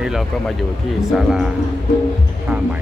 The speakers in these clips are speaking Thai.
นี้เราก็มาอยู่ที่ศาลาผ้าไหม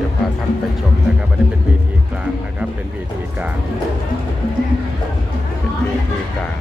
จะพาท่านไปชมนะครับอันนี้เป็นเวทีกลางนะครับ เป็นเวทีกลาง เป็นเวทีกลาง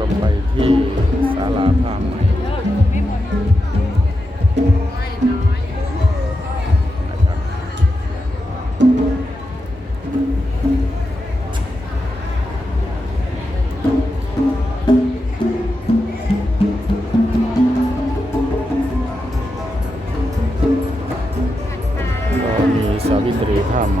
ตรีผ้าไหม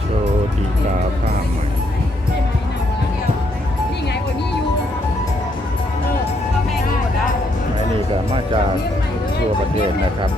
โชติกาผ้าไหมนี่ไงคนนี้อยู่เออพ่อแม่ดีหมดแล้วไม้นี่ก็มาจากทั่วประเทศนะครับ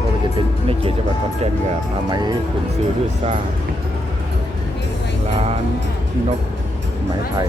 ก็จะเป็นในเขตจังหวัดขอนแก่นกับผ้าไหมขุนซื้อรือซ่าร้านนกไหมไทย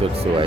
สดสวย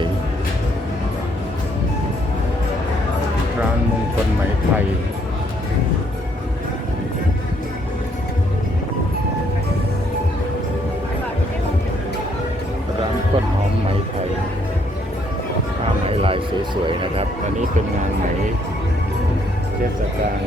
ร้านมงคลไหมไทยร้านต้นหอมไหมไทยผ้าไหมลายสวยๆนะครับ อันนี้เป็นงานไหมเทศกาล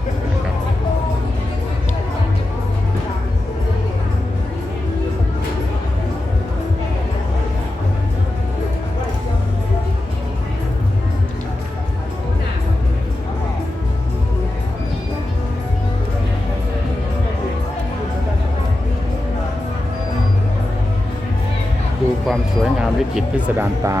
ความสวยงามวิจิตรพิสดารตา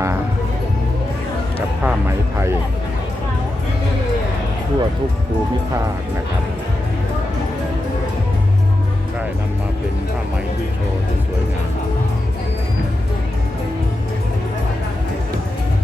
กับผ้าไหมไทย ทั่วทุกภูมิภาคนะครับ ได้นำมาเป็นผ้าไหมที่โชว์ที่สวยงาม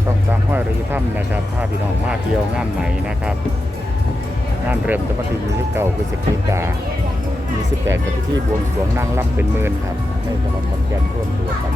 ต้องตามห้อยหรือถ้ำนะครับผ้าพี่น้องมาเที่ยวงานไหมนะครับ งานเริ่มจะมาถึงยุคเก่าคือสกิกามี 18กับพิธีบวงสรวงนั่งล่ำเป็นหมื่นครับ ในจังหวัดขอนแก่นร่วมตัวกัน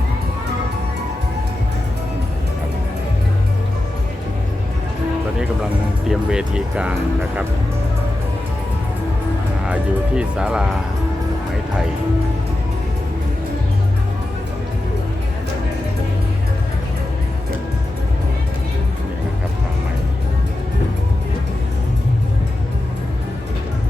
นี้กำลังเตรียมเวทีกลางนะครับออยู่ที่ศาลาไม้ไทย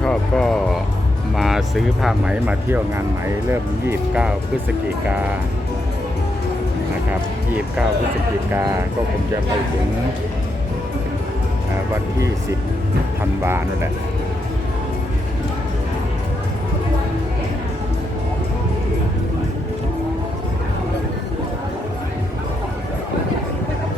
ชอบก็มาซื้อผ้าไหมมาเที่ยวงานไหมเริ่ม 29 พฤศจิกานะครับ 29 พฤศจิกาก็คงจะไปถึงวันที่ 10 ธันวานั่นแหละ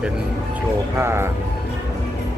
เป็นโชว์ผ้า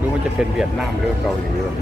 ดูมันจะเป็นเวียดนามหรือเกาหลีวะน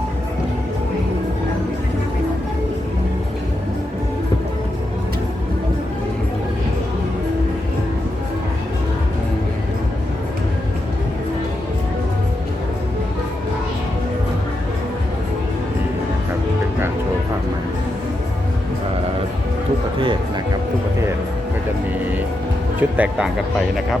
ชุดแตกต่างกันไปนะครับ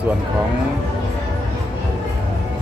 ส่วนของ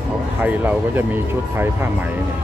ของไทยเราก็จะมีชุดไทยผ้าไหมเนี่ย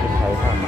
ชุดไทยผ้าไหม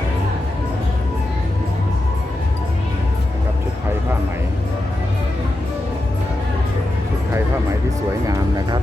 นะครับชุดไทยผ้าไหม ชุดไทยผ้าไหมที่สวยงามนะครับ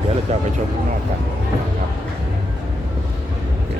เดี๋ยวเราจะไปชมข้างนอกกันนะครับ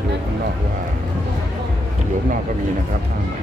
ดูข้างนอกว่าอยู่ข้างนอกก็มีนะครับผ้าไหม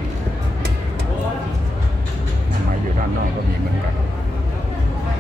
ผ้าไหมอยู่ด้านนอกก็มีเหมือนกัน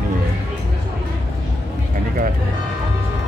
นี่อันนี้ก็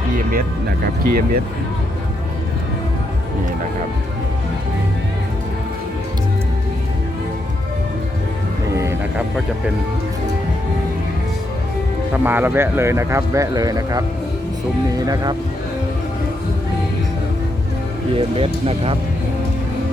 EMS นะครับ GMS นี่นะครับนี่นะครับก็จะเป็นถ้ามาแล้วแวะเลยนะครับ แวะเลยนะครับซุ้มนี้นะครับ EMS นะครับ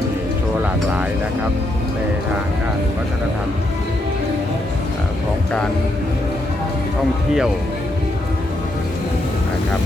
มีโชว์หลากหลายนะครับ ในทางด้านวัฒนธรรมของการท่องเที่ยวนะครับ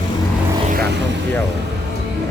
การท่องเที่ยว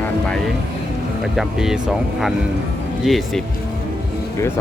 งานไหมประจำปี 2020 หรือ 2563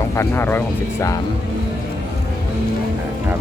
นะครับ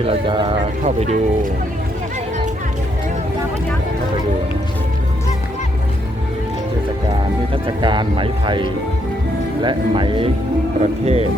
นี้เราจะเข้าไปดูเข้าไปดูเทศกาลนิทรรศการไหมไทย และไหมประเทศ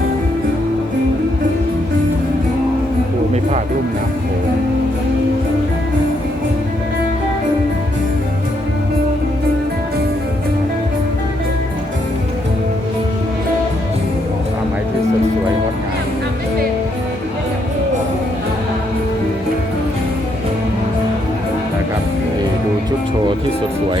ชุดโชว์ที่สดสวย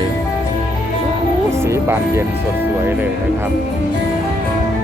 สีบานเย็นสดสวยเลยนะครับ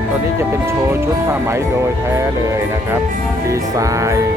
ตอนนี้จะเป็นโชว์ชุดผ้าไหมโดยแท้เลยนะครับ ดีไซน์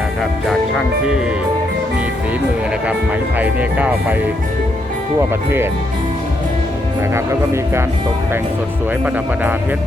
นะครับจากช่างที่มีฝีมือนะครับ ไหมไทยเนี่ยก้าวไปทั่วประเทศนะครับ แล้วก็มีการตกแต่งสดสวยประดับประดาเพชร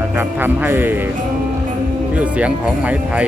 นะครับทำให้ชื่อเสียงของไหมไทย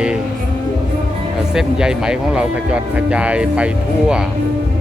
เส้นใยไหมของเราขจรกระจายไปทั่ว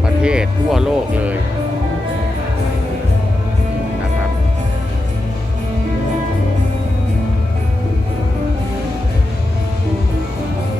ประเทศทั่วโลกเลยนะครับ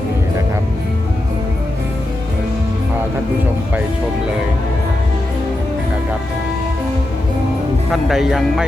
นี่นะครับพาท่านผู้ชมไปชมเลยนะครับ ท่านใดยังไม่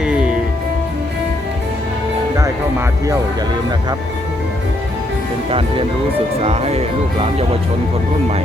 ได้เข้ามาเที่ยวอย่าลืมนะครับ เป็นการเรียนรู้ศึกษาให้ลูกหลานเยาวชนคนรุ่นใหม่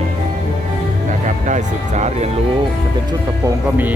นะครับได้ศึกษาเรียนรู้จะเป็นชุดกระโปรงก็มี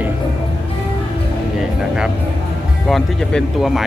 นี่นะครับ ก่อนที่จะเป็นตัวไหม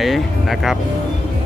นะครับ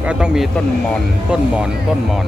ก็ต้องมีต้นหมอนต้นหมอนต้นหมอน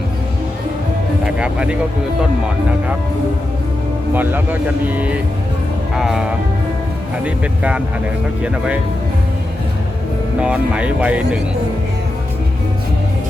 นะครับ อันนี้ก็คือต้นหมอนนะครับหมอนแล้วก็จะมีอ่าอันนี้เป็นการอันนี้เขาเขียนเอาไว้นอนไหมวัยหนึ่ง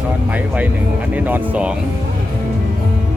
นอนไหมวัยหนึ่งอันนี้นอนสอง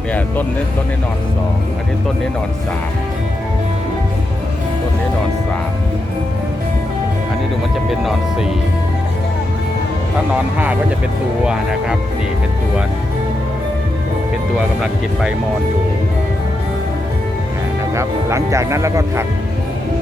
เนี่ยต้นนี้ต้นนี้นอนสองอันนี้ต้นนี้นอนสามต้นนี้นอนสามอันนี้ดูมันจะเป็นนอนสี่ถ้านอนห้าก็จะเป็นตัวนะครับ นี่เป็นตัว เป็นตัวกำลังกินใบมอนอยู่นะครับ หลังจากนั้นแล้วก็ถัก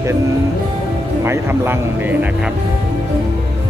เป็นไหมทำรังนี่นะครับ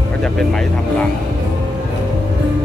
ก็จะเป็นไหมทำรัง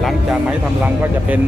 หลังจากไหมทำรังก็จะเป็น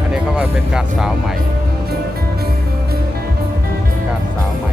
อันนี้เขาก็เป็นการสาวใหม่การสาวใหม่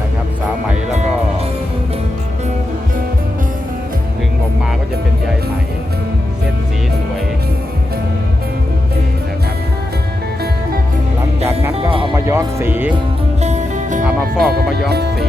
นะครับสาวใหม่แล้วก็ ดึงออกมาก็จะเป็นใยไหม่เส้นสีสวยนี่นะครับ หลังจากนั้นก็เอามาย้อมสีเอามาฟอกก็มาย้อมสี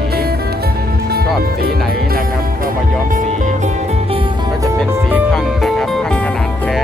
ชอบสีไหนนะครับ มาย้อมสี ก็จะเป็นสีขั้งนะครับขั้งขนาดแท้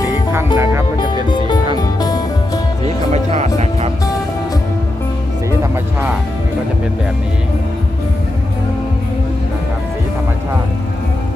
สีขั้งนะครับก็จะเป็นสีขั้งสีธรรมชาตินะครับ สีธรรมชาติก็จะเป็นแบบนี้นะครับสีธรรมชาติ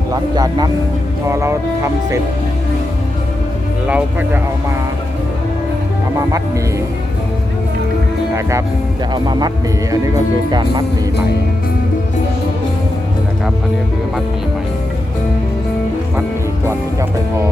หลังจากนั้นพอเราทำเสร็จ เราก็จะเอามาเอามามัดหมีนะครับ จะเอามามัดหมีอันนี้ก็คือการมัดหมีใหม่ นะครับ อันนี้คือมัดหมี่ใหม่ มัดหมี่ก่อนที่จะไปทอ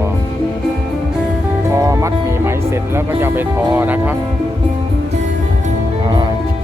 พอมัดหมี่ไหมเสร็จแล้วก็จะไปทอนะครับ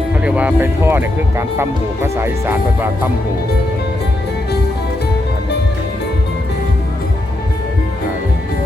เขาเรียกว่าไปทอเนี่ยคือการตั้มหูภาษาอีสานเป็นว่าตั้มหู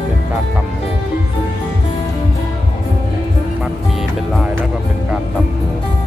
เป็นการตั้มหูมัดหมี่เป็นลายแล้วก็เป็นการตั้มหู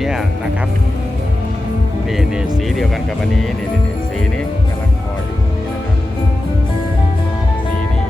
เนี้ยนะครับนี่นี่สีเดียวกันกับอันนี้นี่นี่นี่สีนี้กำลังพออยู่นี่นะครับ สีนี้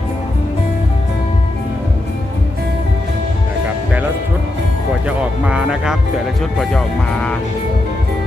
นะครับ แต่ละชุดกว่าจะออกมานะครับ แต่ละชุดกว่าจะออกมา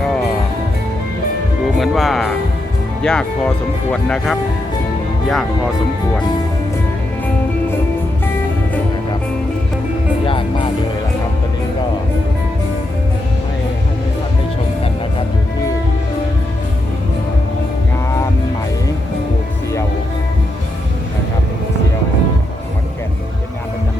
ก็ดูเหมือนว่ายากพอสมควรนะครับ ยากพอสมควร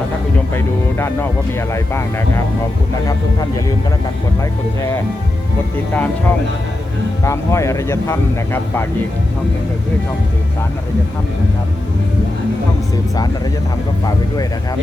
าจะพาท่านผู้ชมไปดูด้านนอกว่ามีอะไรบ้างนะครับ ขอบคุณนะครับ ทุกท่านอย่าลืมกันแล้วกันกดไลค์กดแชร์กดติดตามช่องตามห้อยอารยธรรมนะครับฝากอีกช่องหนึ่งก็คือช่องสืบสารอารยธรรมนะครับช่องสืบสารอารยธรรมก็ฝากไว้ด้วยนะครับ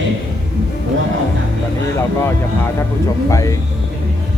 ตอนนี้เราก็จะพาท่านผู้ชมไป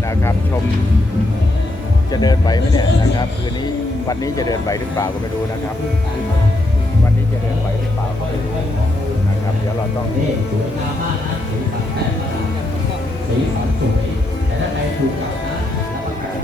นะครับชมจะเดินไหวไหมเนี่ยนะครับคืนนี้วันนี้จะเดินไหวหรือเปล่าก็ไม่รู้นะครับ วันนี้จะเดินไหวหรือเปล่าก็ไม่รู้ เดี๋ยวเราต้องน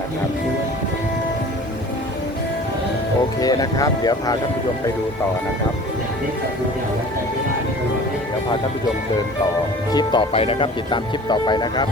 ะครับโอเคนะครับ เดี๋ยวพาท่านผู้ชมไปดูต่อนะครับเดี๋ยวพาท่านผู้ชมเดินต่อคลิปต่อไปนะครับ ติดตามคลิปต่อไปนะครับ